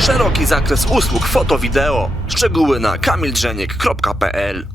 Szeroki zakres usług foto-wideo. Szczegóły na kamildrzeniek.pl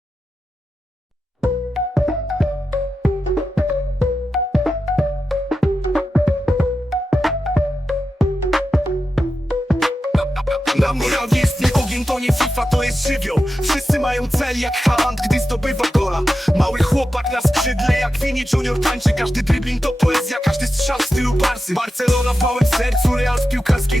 Na murawie jest nie to nie FIFA, to jest żywioł. Wszyscy mają cel jak Haaland, gdy zdobywa gola. Mały chłopak na skrzydle jak Vini Junior tańczy. Każdy dribbling to poezja, każdy strzał w stylu Barsy. Barcelona w małym sercu, Real w piłkarskiej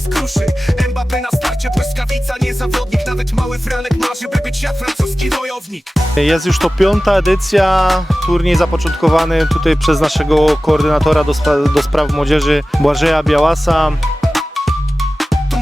nie skruszy. Mbappé na starcie, błyskawica, nie zawodnik Nawet mały Franek marzy, by być jak francuski wojownik. Jest już to piąta edycja, turniej zapoczątkowany tutaj przez naszego koordynatora do, spra- do spraw młodzieży Błażeja Białasa.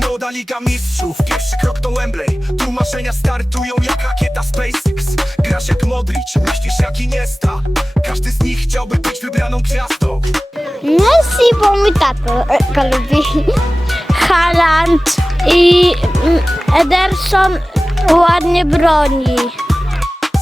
Młoda Liga Mistrzów, pierwszy krok to Wembley. Tu marzenia startują jak rakieta SpaceX. Grasz jak Modric, myślisz jak Iniesta. Każdy z nich chciałby być wybraną gwiazdą. Messi, bo mój tato e, go lubi. Haaland i mm, Ederson ładnie broni.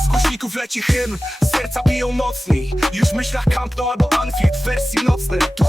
Z głośników leci hymn, serca biją mocniej Już w myślach Camp Nou albo Anfield w wersji nocnej Tu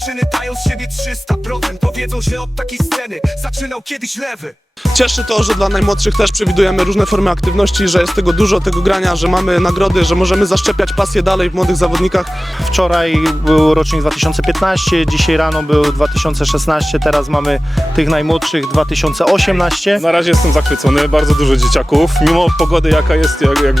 dziewczyny dają z siebie 300% Powiedzą, że od takiej sceny zaczynał kiedyś lewy Cieszy to, że dla najmłodszych też przewidujemy różne formy aktywności, że jest tego dużo, tego grania, że mamy nagrody, że możemy zaszczepiać pasję dalej w młodych zawodnikach. Wczoraj był rocznik 2015, dzisiaj rano był 2016, teraz mamy tych najmłodszych 2018. Na razie jestem zachwycony, bardzo dużo dzieciaków, mimo pogody jaka jest, jak, jak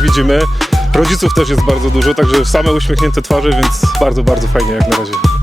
widzimy. Rodziców też jest bardzo dużo, także same uśmiechnięte twarze, więc bardzo, bardzo fajnie jak na razie.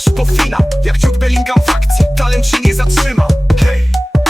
Aż po finał. Jak ciut Bellingham w akcji Talent się nie zatrzyma. Hej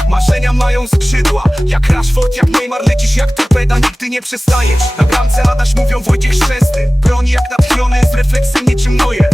Marzenia mają skrzydła. Jak Rashford, jak Neymar Lecisz jak torpeda, nigdy nie przestajesz. Na bramce Adaś mówią Wojciech Szczęsny. Broni jak nadchrzony z refleksem niczym Neuer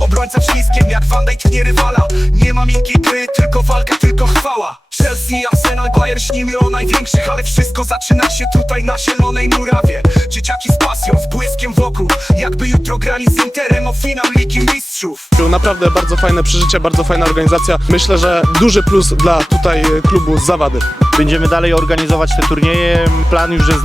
Obrońca śliskiem jak Van Dijk nie rywala. Nie ma miękkiej gry, tylko walka, tylko chwała Chelsea, Arsenal, Bayern śnimy o największych Ale wszystko zaczyna się tutaj na zielonej murawie Dzieciaki z pasją, z błyskiem wokół Jakby jutro grali z Interem o finał Ligi Mistrzów Było naprawdę bardzo fajne przeżycie, bardzo fajna organizacja. Myślę, że duży plus dla tutaj e, klubu z Zawady. Będziemy dalej organizować te turnieje. Plan już jest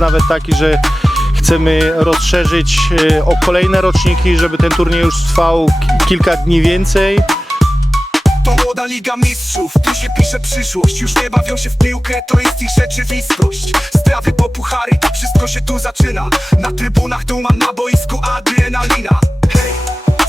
nawet taki, że chcemy rozszerzyć e, o kolejne roczniki, żeby ten turniej już trwał ki- kilka dni więcej. To młoda Liga Mistrzów, tu się pisze przyszłość Już nie bawią się w piłkę, to jest ich rzeczywistość. Sprawy po puchary, to wszystko się tu zaczyna. Na trybunach duma, na boisku adrenalina. Hej,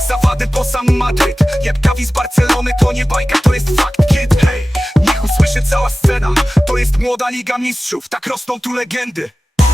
zawady po sam Madryt. Gavi z Barcelony, to nie bajka, to jest fakt Kid, hej, niech usłyszy cała scena. To jest młoda Liga Mistrzów, tak rosną tu legendy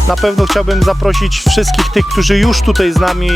Na pewno chciałbym zaprosić wszystkich tych, którzy już tutaj z nami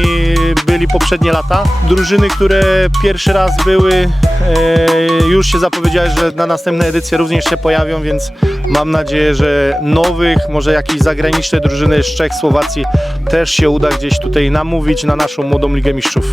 byli poprzednie lata. Drużyny, które pierwszy raz były, e, już się zapowiedziały, że na następne edycje również się pojawią, więc mam nadzieję, że nowych, może jakieś zagraniczne drużyny z Czech, Słowacji też się uda gdzieś tutaj namówić na naszą młodą Ligę Mistrzów.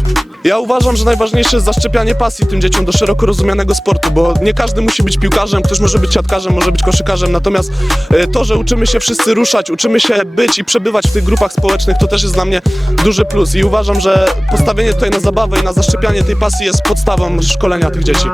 Ja uważam, że najważniejsze jest zaszczepianie pasji tym dzieciom do szeroko rozumianego sportu, bo nie każdy musi być piłkarzem, ktoś może być siatkarzem, może być koszykarzem, natomiast e, to, że uczymy się wszyscy ruszać, uczymy się być i przebywać w tych grupach społecznych, to też jest dla mnie duży plus i uważam, że postawienie tutaj na zabawę i na zaszczepianie tej pasji jest podstawą szkolenia tych dzieci.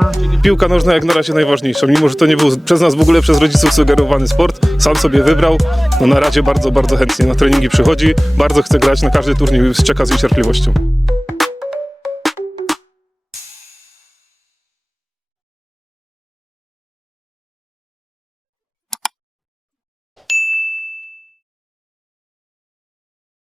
Piłka nożna jak na razie najważniejsza, mimo że to nie był przez nas w ogóle, przez rodziców sugerowany sport, sam sobie wybrał, no na razie bardzo, bardzo chętnie na treningi przychodzi, bardzo chce grać, na każdy turniej czeka z niecierpliwością.